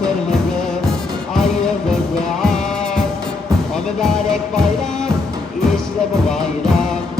kırmızı Ay yıldızlı ay O mübarek bayrak işte bu bayrak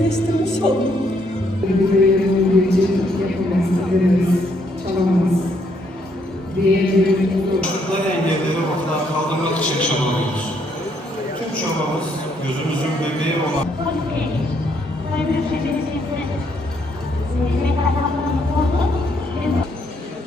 gerçekleştirmiş oldum. Çocuklar engelleri ortadan kaldırmak için çabalıyoruz. Tüm çabamız gözümüzün bebeği olan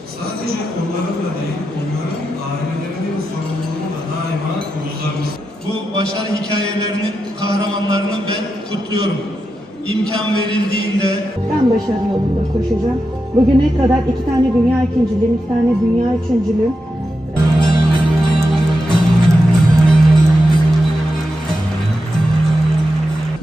sadece onların da değil, onların ailelerinin sorumluluğunu da daima omuzlarımız. Bu başarı hikayelerinin kahramanlarını ben kutluyorum. İmkan verildiğinde Ben başarı yolunda koşacağım. Bugüne kadar iki tane dünya ikinciliğim, iki tane dünya üçüncülüğüm,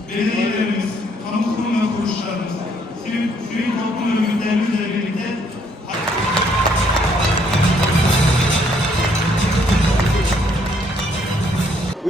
belediyelerimiz, kamu kurum ve kuruluşlarımız, sivil, sivil toplum örgütlerimizle birlikte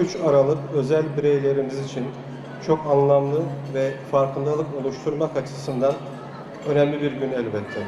3 Aralık özel bireylerimiz için çok anlamlı ve farkındalık oluşturmak açısından önemli bir gün elbette.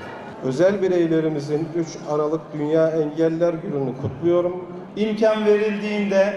Özel bireylerimizin 3 Aralık Dünya Engeller Günü'nü kutluyorum. imkan verildiğinde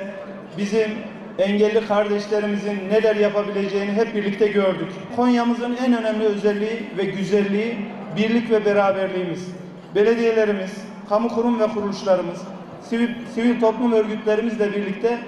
bizim engelli kardeşlerimizin neler yapabileceğini hep birlikte gördük. Konya'mızın en önemli özelliği ve güzelliği birlik ve beraberliğimiz. Belediyelerimiz, kamu kurum ve kuruluşlarımız, sivil, sivil toplum örgütlerimizle birlikte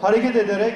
hareket ederek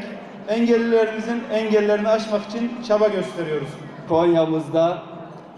engellilerimizin engellerini aşmak için çaba gösteriyoruz. Konya'mızda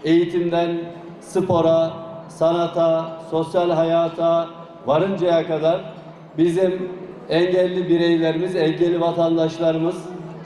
eğitimden spora, sanata, sosyal hayata varıncaya kadar bizim engelli bireylerimiz, engelli vatandaşlarımız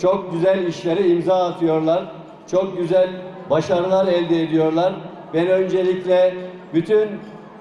çok güzel işlere imza atıyorlar. Çok güzel başarılar elde ediyorlar. Ben öncelikle bütün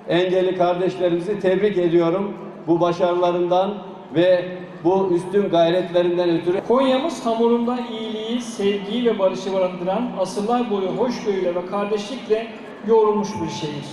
engelli kardeşlerimizi tebrik ediyorum bu başarılarından ve bu üstün gayretlerinden ötürü. Konya'mız hamurunda iyiliği, sevgiyi ve barışı barındıran, asırlar boyu hoşgörüyle ve kardeşlikle yoğrulmuş bir şehir.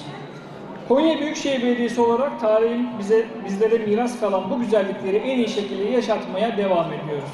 Konya Büyükşehir Belediyesi olarak tarihin bize bizlere miras kalan bu güzellikleri en iyi şekilde yaşatmaya devam ediyoruz.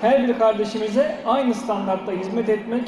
Her bir kardeşimize aynı standartta hizmet etmek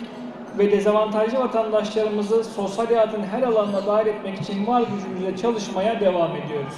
ve dezavantajlı vatandaşlarımızı sosyal hayatın her alanına dahil etmek için var gücümüzle çalışmaya devam ediyoruz.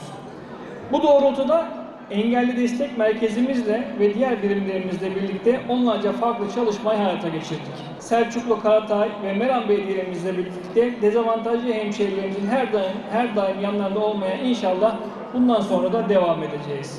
Bu doğrultuda engelli destek merkezimizle ve diğer birimlerimizle birlikte onlarca farklı çalışmayı hayata geçirdik. Selçuklu Karatay ve Meram belediyelerimizle birlikte dezavantajlı hemşehrilerimizin her daim, her daim yanlarında olmaya inşallah bundan sonra da devam edeceğiz.